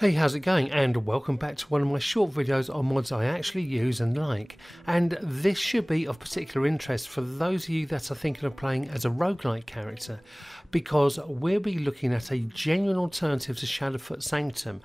Hey, how's it going? And welcome back to one of my short videos on mods I actually use and like. And this should be of particular interest for those of you that are thinking of playing as a roguelike character, because we'll be looking at a genuine alternative to Shadowfoot Sanctum,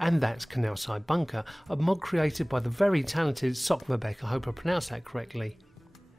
and that's Canalside Bunker, a mod created by the very talented Sokvabek, I hope I pronounced that correctly.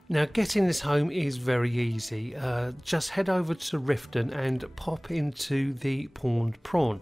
Now getting this home is very easy. Uh, just head over to Riften and pop into the Pawned Prawn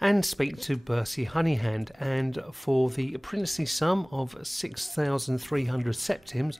and speak to Bersi Honey-Hand and for the princely sum of 6,300 septims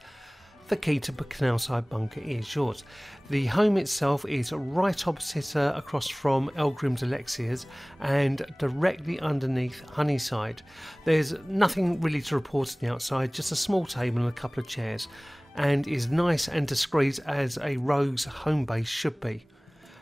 the key to the Canalside Bunker is yours. The home itself is right opposite uh, across from Elgrim's Elixirs and directly underneath Honeyside. There's nothing really to report on the outside, just a small table and a couple of chairs and is nice and discreet as a rogue's home base should be.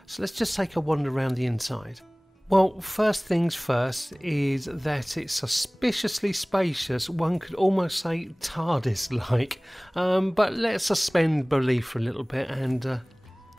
So let's just take a wander around the inside. Well, first things first is that it's suspiciously spacious. One could almost say TARDIS like. Um, but let's suspend belief for a little bit and uh,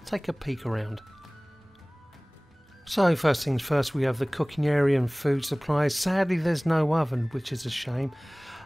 take a peek around. So, first things first, we have the cooking area and food supplies. Sadly, there's no oven, which is a shame.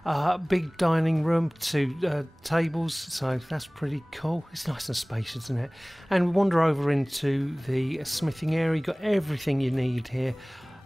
Uh, big dining room, two uh, tables, so that's pretty cool. It's nice and spacious, isn't it? And we wander over into the smithing area. You've got everything you need here,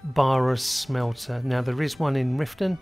bar a smelter. Now there is one in Riften,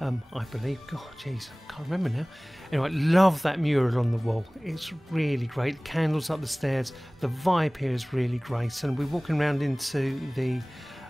um, I believe. God, jeez, I can't remember now. Anyway, love that mural on the wall. It's really great. Candles up the stairs. The vibe here is really great. And we're walking around into the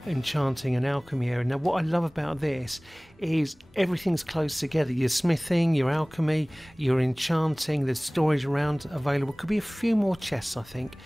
enchanting and alchemy area. Now, what I love about this is everything's close together. Your smithing, your alchemy, your enchanting, there's storage around available. Could be a few more chests, I think.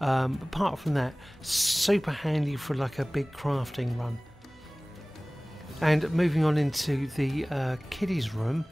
Um, apart from that, super handy for like a big crafting run. And moving on into the uh, kiddies room,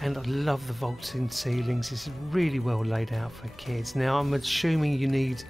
and I love the vaulting ceilings. It's really well laid out for kids. Now I'm assuming you need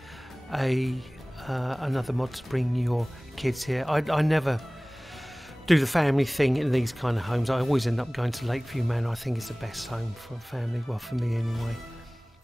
a uh, another mod to bring your kids here. I, I never do the family thing in these kind of homes. I always end up going to Lakeview Manor. I think it's the best home for a family, well, for me anyway.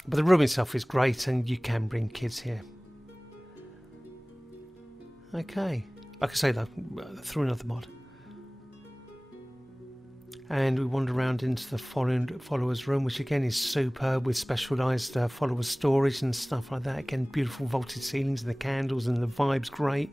But the room itself is great, and you can bring kids here. Okay, like I say though, through another mod. And we wander around into the followers' room, which again is superb with specialised uh, follower storage and stuff like that. Again, beautiful vaulted ceilings and the candles and the vibes great.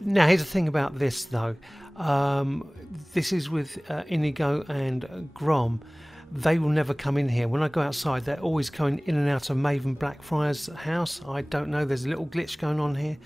Now, here's the thing about this though. Um, this is with uh, Inigo and Grom. They will never come in here. When I go outside, they're always going in and out of Maven Black-Briar's house. I don't know. There's a little glitch going on here.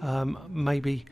Um, maybe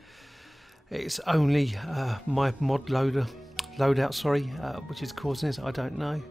it's only uh, my mod loader loadout, sorry, uh, which is causing this. I don't know.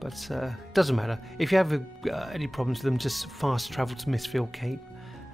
But uh, it doesn't matter. If you have uh, any problems with them, just fast travel to Mistveil Keep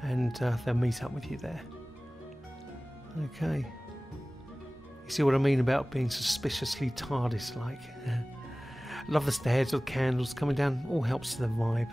and uh, they'll meet up with you there. Okay. You see what I mean about being suspiciously TARDIS like? Love the stairs with candles coming down, all helps the vibe.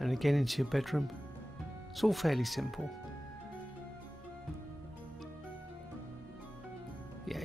And again into your bedroom. It's all fairly simple.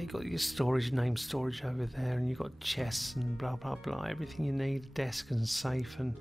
You got your storage, name storage over there, and you've got chests and blah blah blah, everything you need, desk and safe and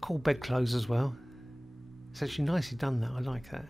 cool bedclothes as well. It's actually nicely done that. I like that.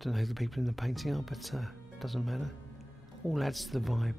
Don't know who the people in the painting are, but uh, doesn't matter. All adds to the vibe.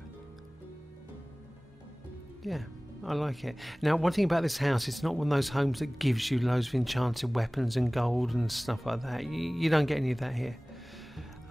Yeah, I like it. Now, one thing about this house, it's not one of those homes that gives you loads of enchanted weapons and gold and stuff like that. You, you don't get any of that here.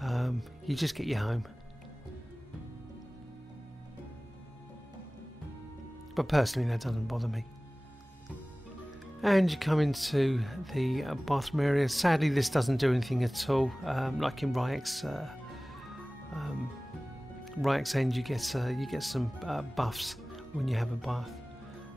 Um, you just get you home. But personally, that doesn't bother me. And you come into the uh, bathroom area. Sadly, this doesn't do anything at all. Um, like in Ryek's, uh, um, end, you get uh, you get some uh, buffs when you have a bath.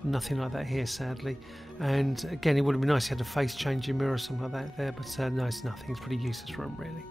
Nothing like that here, sadly. And again, it would have been nice if you had a face changing mirror or something like that there, but uh, no, it's nothing. It's pretty useless room, really.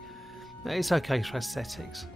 It's okay for aesthetics.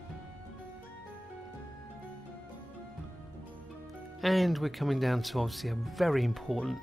And we're coming down to obviously a very important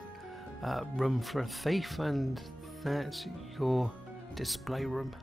uh, room for a thief, and that's your display room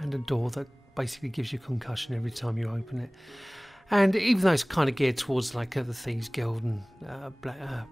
and a door that basically gives you concussion every time you open it. And even though it's kind of geared towards like uh, the Thieves Guild and uh, Black, uh,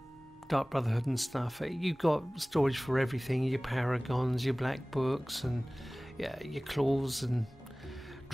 Dark Brotherhood and stuff. You've got storage for everything your Paragons, your Black Books, and yeah, your Claws and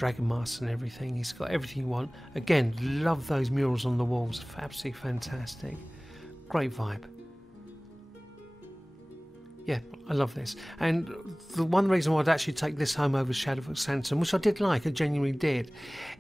Dragon masks and everything. He's got everything you want. Again, love those murals on the walls. Absolutely fantastic. Great vibe yeah, I love this. And the one reason why I'd actually take this home over Shadowfoot Sanctum, which I did like, I genuinely did,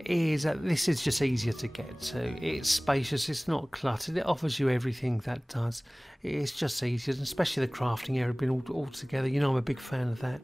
is that this is just easier to get to. It's spacious, it's not cluttered, it offers you everything that does. It's just easier, especially the crafting area being all, all together. You know, I'm a big fan of that.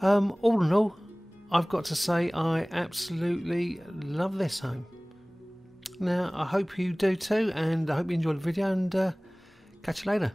Um, all in all, I've got to say, I absolutely love this home. Now, I hope you do too, and I hope you enjoyed the video, and uh, catch you later.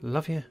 Love you.